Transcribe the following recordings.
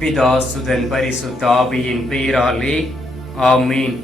பிதாசுதன் பரிசுத்தாவியின் பெயராலே ஆமீன்.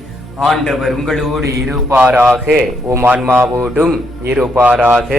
ஆண்டவர் உங்களோடு இருப்பாராக உம் ஆன்மாவோடும் இருப்பாராக.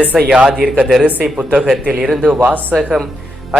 எஸ்ஐயா தீர்க்க தரிசி புத்தகத்தில் இருந்து வாசகம்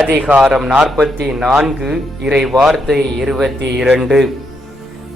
அதிகாரம் நாற்பத்தி நான்கு இறை வார்த்தை இருபத்தி இரண்டு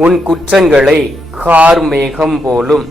உன் குற்றங்களை கார் மேகம் போலும்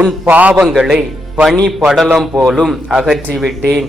உன் பாவங்களை பனி படலம் போலும் அகற்றிவிட்டேன்.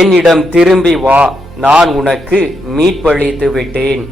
என்னிடம் திரும்பி வா நான் உனக்கு மீட்பளித்து விட்டேன்.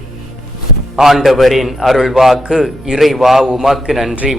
ஆண்டவரின் அருள்வாக்கு இறைவா உமக்கு நன்றி.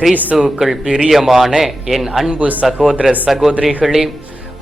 கிறிஸ்துவுக்குள் பிரியமான என் அன்பு சகோதர சகோதரிகளே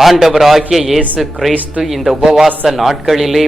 ஆண்டவராகிய இயேசு கிறிஸ்து இந்த உபவாச நாட்களிலே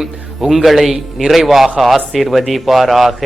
உங்களை நிறைவாக ஆசீர்வதிப்பாராக.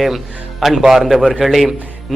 அன்பார்ந்தவர்களே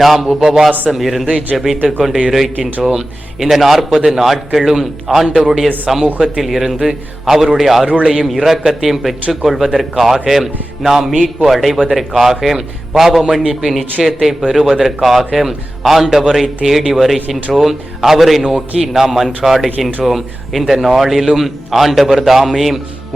நாம் உபவாசம் இருந்து ஜெபித்து கொண்டு இருக்கின்றோம். இந்த நாற்பது நாட்களும் ஆண்டவருடைய சமூகத்தில் இருந்து அவருடைய அருளையும் இரக்கத்தையும் பெற்றுக்கொள்வதற்காக நாம் மீட்பு அடைவதற்காக பாவ மன்னிப்பு நிச்சயத்தை பெறுவதற்காக ஆண்டவரை தேடி வருகின்றோம். அவரை நோக்கி நாம் மன்றாடுகின்றோம் இந்த நாளிலும் ஆண்டவர் தாமே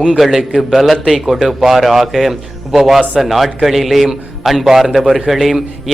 உங்களுக்கு பலத்தை கொடுப்பாராக. உபவாச நாட்களிலே அன்பார்ந்தவர்களே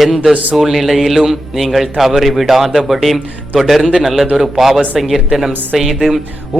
எந்த சூழ்நிலையிலும் நீங்கள் தவறிவிடாதபடி தொடர்ந்து நல்லதொரு பாவ சங்கீர்த்தனம் செய்து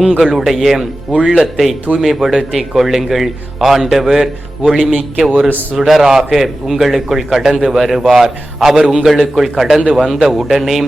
உங்களுடைய உள்ளத்தை தூய்மைப்படுத்திக் கொள்ளுங்கள். ஆண்டவர் ஒளிமிக்க ஒரு சுடராக உங்களுக்குள் கடந்து வருவார். அவர் உங்களுக்குள் கடந்து வந்த உடனே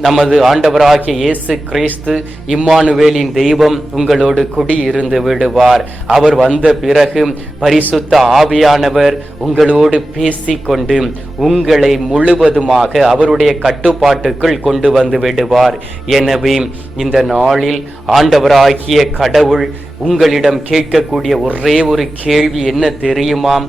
நமது ஆண்டவராகிய இயேசு கிறிஸ்து இம்மானுவேலின் தெய்வம் உங்களோடு குடி இருந்து விடுவார். அவர் வந்த பிறகு பரிசுத்த ஆவியானவர் உங்களோடு பேசிக்கொண்டு உங்களை முழுவதுமாக அவருடைய கட்டுப்பாட்டுக்குள் கொண்டு வந்து விடுவார். எனவே இந்த நாளில் ஆண்டவராகிய கடவுள் உங்களிடம் கேட்கக்கூடிய ஒரே ஒரு கேள்வி என்ன தெரியுமா?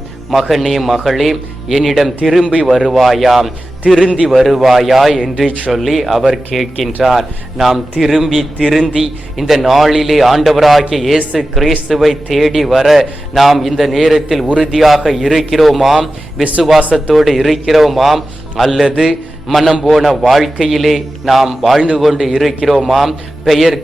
மகனே மகளே என்னிடம் திரும்பி வருவாயாம். திருந்தி வருவாயா என்று சொல்லி அவர் கேட்கின்றார். நாம் திரும்பி திருந்தி இந்த நாளிலே ஆண்டவராகிய இயேசு கிறிஸ்துவை தேடி வர நாம் இந்த நேரத்தில் உறுதியாக இருக்கிறோமாம் விசுவாசத்தோடு இருக்கிறோமாம் அல்லது மனம் போன வாழ்க்கையிலே நாம் வாழ்ந்து கொண்டு இருக்கிறோமாம் பெயர்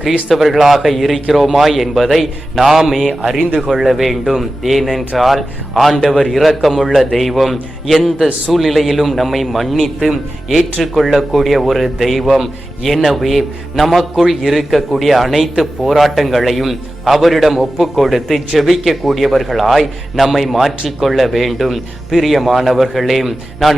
கிறிஸ்தவர்களாக இருக்கிறோமா என்பதை நாமே அறிந்து கொள்ள வேண்டும். ஏனென்றால் ஆண்டவர் இரக்கமுள்ள தெய்வம் எந்த சூழ்நிலையிலும் நம்மை மன்னித்து ஏற்றுக்கொள்ளக்கூடிய ஒரு தெய்வம். எனவே நமக்குள் இருக்கக்கூடிய அனைத்து போராட்டங்களையும் அவரிடம் ஒப்பு கொடுத்து ஜெபிக்கக்கூடியவர்களாய் நம்மை மாற்றிக்கொள்ள வேண்டும். பிரியமானவர்களே நான்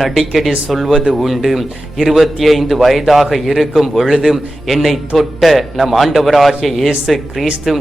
அடிக்கடி சொல்வது உண்டு. இருபத்தி ஐந்து வயதாக இருக்கும் பொழுதும் என்னை தொட்ட நம் ஆண்டவராகிய இயேசு கிறிஸ்து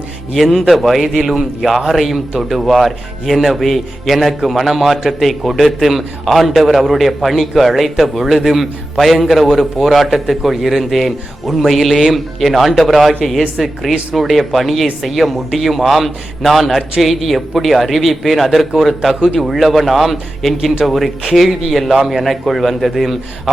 எந்த வயதிலும் யாரையும் தொடுவார். எனவே எனக்கு மனமாற்றத்தை கொடுத்தும் ஆண்டவர் அவருடைய பணிக்கு அழைத்த பொழுதும் பயங்கர ஒரு போராட்டத்துக்குள் இருந்தேன். உண்மையிலே என் ஆண்டவராகிய இயேசு கிறிஸ்துடைய பணியை செய்ய முடியுமாம்? நான் நற்செய்தி எப்படி அறிவிப்பேன்? அதற்கு ஒரு தகுதி உள்ளவனாம் என்கின்ற ஒரு கேள்வி எல்லாம் எனக்குள் வந்தது.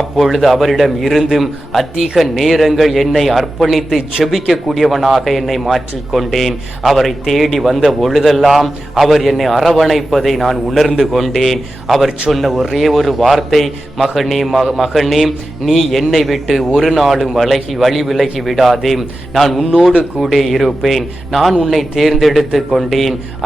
அப்பொழுது அவரிடம் இருந்தும் அதிக நேரங்கள் என்னை அர்ப்பணித்து ஜெபிக்கக்கூடியவனாக என்னை மாற்றிக்கொண்டேன். அவரை தேடி வந்த பொழுதெல்லாம் அவர் என்னை அரவணைப்பதை நான் உணர்ந்து கொண்டேன். அவர் சொன்ன ஒரே ஒரு வார்த்தை மகனே மக மகனே நீ என்னை விட்டு ஒரு நாளும் வலகி வழி விலகி விடாதே. நான் உன்னோடு கூட இருப்பேன். நான் உன்னை தேர்ந்தெடுத்து கொண்டேன்.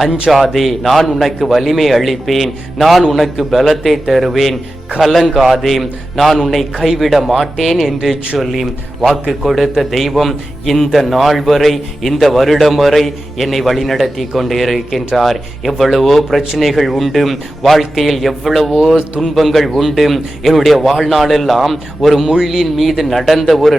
அஞ்சாதே நான் உனக்கு வலிமை அளிப்பேன். நான் உனக்கு பலத்தை தருவேன். கலங்காதே நான் உன்னை கைவிட மாட்டேன் என்று சொல்லி வாக்கு கொடுத்த தெய்வம் இந்த நாள் வரை இந்த வருடம் வரை என்னை வழிநடத்தி கொண்டு இருக்கின்றார் எவ்வளவோ பிரச்சனைகள் உண்டு வாழ்க்கையில் எவ்வளவோ துன்பங்கள் உண்டு. என்னுடைய வாழ்நாளெல்லாம் ஒரு முள்ளின் மீது நடந்த ஒரு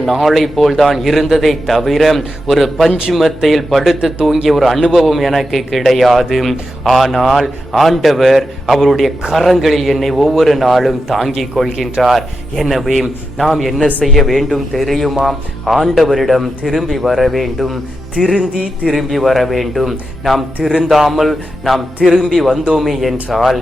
நாளை போல்தான் இருந்ததை தவிர ஒரு பஞ்சுமத்தையில் படுத்து தூங்கிய ஒரு அனுபவம் எனக்கு கிடையாது. ஆனால் ஆண்டவர் அவருடைய கரங்களில் என்னை ஒவ்வொரு நாளும் தாங்கிக் கொள்கின்றார். எனவே நாம் என்ன செய்ய வேண்டும் தெரியுமா? ஆண்டவரிடம் திரும்பி வர வேண்டும். திருந்தி திரும்பி வர வேண்டும். நாம் திருந்தாமல் நாம் திரும்பி வந்தோமே என்றால்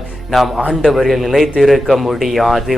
நாம் ஆண்டவரில் நிலைத்திருக்க முடியாது.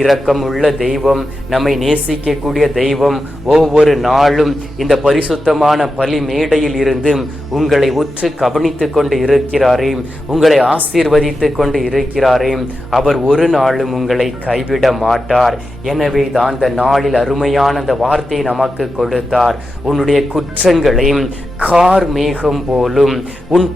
இரக்கமுள்ள தெய்வம் நம்மை நேசிக்கக்கூடிய தெய்வம் ஒவ்வொரு நாளும் இந்த பரிசுத்தமான பலி மேடையில் இருந்து உங்களை உற்று கவனித்து கொண்டு இருக்கிறாரே உங்களை ஆசீர்வதித்து கொண்டு இருக்கிறாரே அவர் ஒரு நாளும் உங்களை கைவிட மாட்டார். எனவே தான் அந்த நாளில் அருமையான அந்த வார்த்தையை நமக்கு கொடுத்தார். உன்னுடைய குற்றங்களை கார் மேகம் போலும் உன்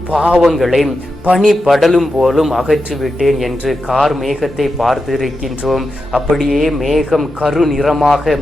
பாவங்களை பனி படலும் போலும் அகற்றிவிட்டேன் என்று கார் மேகத்தை பார்த்திருக்கின்றோம். அப்படியே மேகம் கரு நிறமாக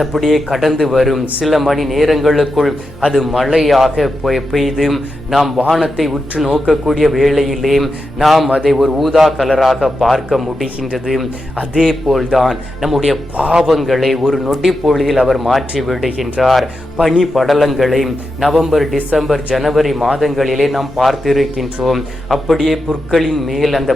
அப்படியே கடந்து வரும். சில மணி நேரங்களுக்குள் அது மழையாக பெய்து நாம் வானத்தை உற்று நோக்கக்கூடிய வேளையிலே நாம் அதை ஒரு ஊதா கலராக பார்க்க முடிகின்றது. அதே போல்தான் நம்முடைய பாவங்களை ஒரு நொடி பொழுதில் அவர் மாற்றி விடுகின்றார். பனி படலங்களை நவம்பர் டிசம்பர் ஜனவரி மாதங்களிலே நாம் பார்த்திருக்கின்றோம். அப்படியே புற்களின் மேல் அந்த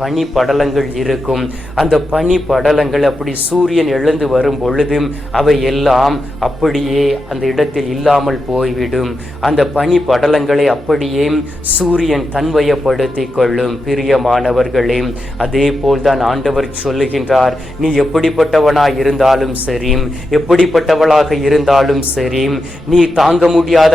பனி படலங்கள் இருக்கும். அந்த பனி படலங்கள் அப்படி சூரியன் எழுந்து வரும் பொழுது அவை எல்லாம் அப்படியே அந்த இடத்தில் இல்லாமல் போய்விடும். அந்த பனி படலங்களை அப்படியே சூரியன் தன்வயப்படுத்திக் கொள்ளும். பிரியமானவர்களே அதே போல்தான் ஆண்டவர் சொல்லுகின்றார் நீ எப்படிப்பட்டவனாய் இருந்தாலும் சரி எப்படிப்பட்டவளாக இருந்தாலும் சரி நீ தாங்க முடியாத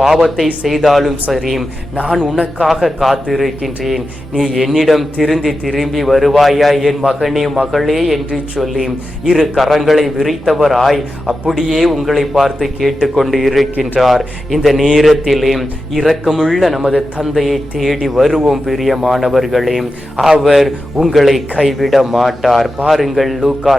பாவத்தை செய்தாலும் சரி நான் உனக்காக காத்திருக்கின்றேன். நீ என்னிடம் திருந்தி திரும்பி வருவாயா? என் மகனே மகளே என்று சொல்லி இரு கரங்களை விரித்தவராய் அப்படியே உங்களை பார்த்து கேட்டுக்கொண்டு இருக்கின்றார். இந்த நேரத்திலே இரக்கமுள்ள நமது தந்தையை தேடி வருவோம் பிரியமானவர்களே. அவர் உங்களை கைவிட மாட்டார். பாருங்கள் லூக்கா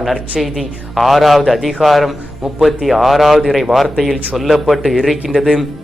நற்செய்தி ஆறாவது அதிகாரம் முப்பத்தி ஆறாவது இறை வார்த்தையில் சொல்லப்பட்டு இருக்கின்றது.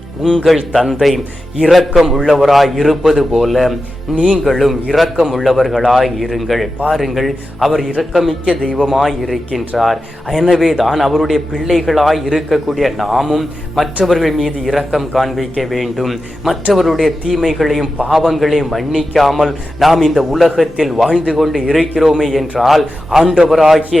உங்கள் தந்தை இரக்கம் உள்ளவராய் இருப்பது போல நீங்களும் இரக்கம் உள்ளவர்களாய் இருங்கள். பாருங்கள் அவர் இரக்கமிக்க தெய்வமாய் இருக்கின்றார். எனவே தான் அவருடைய பிள்ளைகளாய் இருக்கக்கூடிய நாமும் மற்றவர்கள் மீது இரக்கம் காண்பிக்க வேண்டும். மற்றவருடைய தீமைகளையும் பாவங்களையும் மன்னிக்காமல் நாம் இந்த உலகத்தில் வாழ்ந்து கொண்டு இருக்கிறோமே என்றால் ஆண்டவராகிய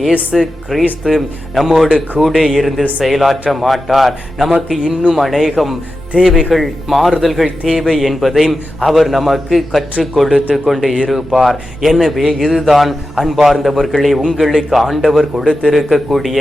இயேசு கிறிஸ்து நம்மோடு கூட இருந்து செயலாற்ற மாட்டார். நமக்கு இன்னும் அநேகம் தேவைகள் மாறுதல்கள் தேவை என்பதை அவர் நமக்கு கற்றுக் கொடுத்து கொண்டு இருப்பார். எனவே இதுதான் அன்பார்ந்தவர்களை உங்களுக்கு ஆண்டவர் கொடுத்திருக்கக்கூடிய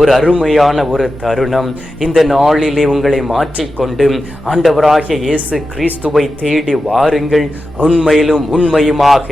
ஒரு அருமையான ஒரு தருணம். இந்த நாளிலே உங்களை மாற்றிக்கொண்டு ஆண்டவராகிய இயேசு கிறிஸ்துவை தேடி வாருங்கள். உண்மையிலும் உண்மையுமாக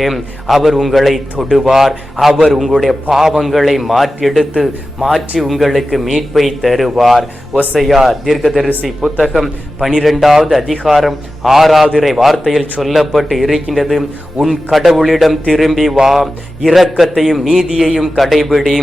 அவர் உங்களை தொடுவார். அவர் உங்களுடைய பாவங்களை மாற்றெடுத்து மாற்றி உங்களுக்கு மீட்பை தருவார். ஒசையா தீர்க்கதரிசி புத்தகம் பனிரெண்டாவது அதிகாரம் ஆறாவது வார்த்தையில் சொல்லப்பட்டு இருக்கின்றது. உன் கடவுளிடம் திரும்பி வா இரக்கத்தையும் நீதியையும் கடைபிடி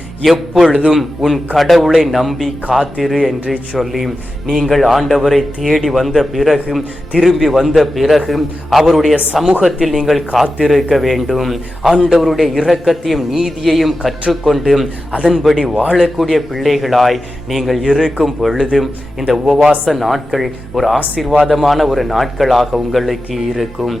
எப்பொழுதும் உன் கடவுளை நம்பி காத்திரு என்று சொல்லி. நீங்கள் ஆண்டவரை தேடி வந்த பிறகு திரும்பி வந்த பிறகு அவருடைய சமூகத்தில் நீங்கள் காத்திருக்க வேண்டும். ஆண்டவருடைய இரக்கத்தையும் நீதியையும் கற்றுக்கொண்டு அதன்படி வாழக்கூடிய பிள்ளைகளாய் நீங்கள் இருக்கும் பொழுது இந்த உபவாச நாட்கள் ஒரு ஆசீர்வாதமான ஒரு நாட்களாக உங்களுக்கு இருக்கும்.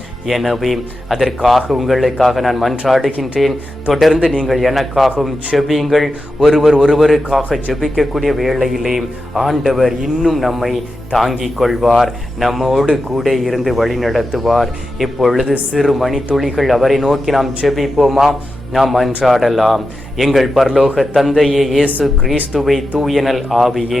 எனவே அதற்காக உங்களுக்காக நான் மன்றாடுகின்றேன். தொடர்ந்து நீங்கள் எனக்காகவும் ஜெபியுங்கள். ஒருவர் ஒருவருக்காக ஜெபிக்கக்கூடிய வேளையிலே ஆண்டவர் இன்னும் நம்மை தாங்கிக் கொள்வார். நம்மோடு கூட இருந்து வழி நடத்துவார் இப்பொழுது சிறு மணித்துளிகள் அவரை நோக்கி நாம் ஜெபிப்போமா? நாம் அன்றாடலாம். எங்கள் பரலோக தந்தையே இயேசு கிறிஸ்துவை தூயனல் ஆவியே.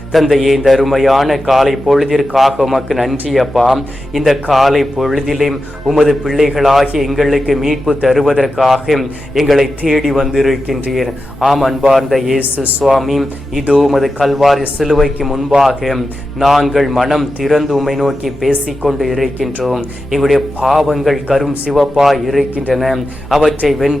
தந்தையே இந்த அருமையான காலை பொழுதிற்காக உமக்கு நன்றி அப்பா. இந்த காலை பொழுதிலும் உமது பிள்ளைகளாகி எங்களுக்கு மீட்பு தருவதற்காக எங்களை தேடி வந்திருக்கின்றீர். ஆம் அன்பார்ந்த இயேசு சுவாமி இதோ உமது கல்வாரி சிலுவைக்கு முன்பாக நாங்கள் மனம் திறந்து உமை நோக்கி பேசிக்கொண்டு இருக்கின்றோம். எங்களுடைய பாவங்கள் கரும் சிவப்பாய் இருக்கின்றன. அவற்றை வெண்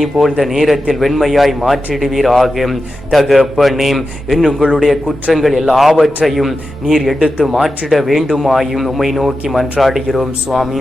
பனி போன்ற நேரத்தில் வெண்மையாய் மாற்றிடுவீர் ஆகும் தகப்பனே என் உங்களுடைய குற்றங்கள் எல்லாவற்றையும் நீர் எடுத்து மாற்றிட வேண்டுமாயும் உமை நோக்கி மன்றாடுகிறோம் சுவாமி.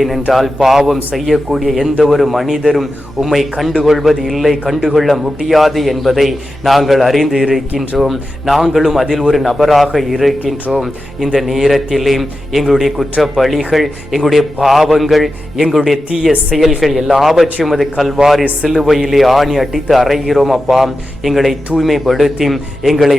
ஏனென்றால் பாவம் செய்யக்கூடிய எந்த ஒரு மனிதரும் உம்மை கண்டுகொள்வது இல்லை கண்டுகொள்ள முடியாது என்பதை நாங்கள் அறிந்து இருக்கின்றோம் நாங்களும் அதில் ஒரு நபராக இருக்கின்றோம். இந்த நேரத்திலே எங்களுடைய குற்றப்பழிகள் எங்களுடைய பாவங்கள் எங்களுடைய தீய செயல்கள் எல்லாவற்றையும் அது கல்வாரி சிலுவையிலே ஆணி அடித்து அறைகிறோம் அப்பா. எங்களை தூய்மைப்படுத்தி எங்களை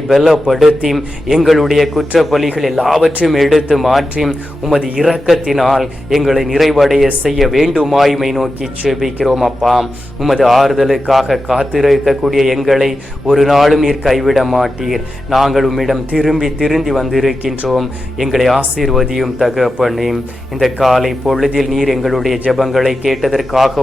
பலப்படுத்தி எங்களுடைய குற்றப்பலிகள் எல்லாவற்றையும் எடுத்து மாற்றி உமது இரக்கத்தினால் எங்களை நிறைவடைய செய்ய வேண்டுமாய்மை நோக்கி செபிக்கிறோம் அப்பா. உமது ஆறுதலுக்காக காத்திருக்கக்கூடிய எங்களை ஒரு நாளும் நீர் கைவிட மாட்டீர். நாங்கள் உம்மிடம் திரும்பி திரும்பி வந்திருக்கின்றோம். எங்களை ஆசீர்வதியும் தகப்பனே. இந்த காலை பொழுதில் நீர் எங்களுடைய ஜபங்களை கேட்டதற்காக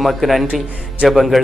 உமக்கு நன்றி. ஜபங்களை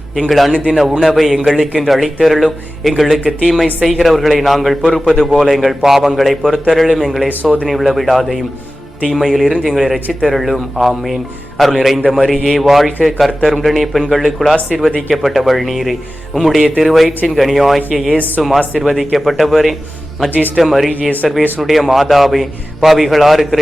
எங்கள் அனுதின உணவை எங்களுக்கென்று அளித்தருளும். எங்களுக்கு தீமை செய்கிறவர்களை நாங்கள் பொறுப்பது போல எங்கள் பாவங்களை பொறுத்தருளும். எங்களை சோதனை உள்ள விடாதையும் தீமையில் இருந்து எங்களை ரசித்தருளும் ஆமேன். அருள் நிறைந்த மரியே வாழ்க கர்த்தருடனே பெண்களுக்குள் ஆசீர்வதிக்கப்பட்டவள் நீரே. உம்முடைய திருவயிற்றின் கனியாகிய இயேசும் ஆசீர்வதிக்கப்பட்டவரே. அஜிஷ்ட மரியே சர்வேசனுடைய மாதாவே பாவிகளா இருக்கிற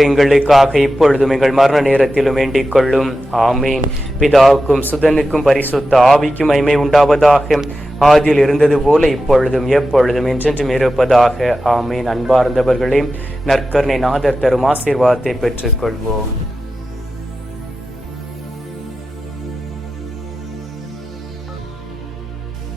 எங்களுக்காக இப்பொழுதும் எங்கள் மரண நேரத்திலும் வேண்டிக் கொள்ளும். ஆமேன். பிதாவுக்கும் சுதனுக்கும் பரிசுத்த ஆவிக்கும் ஐமை உண்டாவதாக. ஆதியில் இருந்தது போல இப்பொழுதும் எப்பொழுதும் என்றென்றும் இருப்பதாக. ஆமேன். அன்பார்ந்தவர்களே நற்கர்ணை நாதர் தரும் ஆசீர்வாதத்தை பெற்றுக்கொள்வோம்.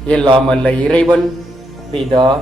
எல்லாம் அல்ல இறைவன் பிதா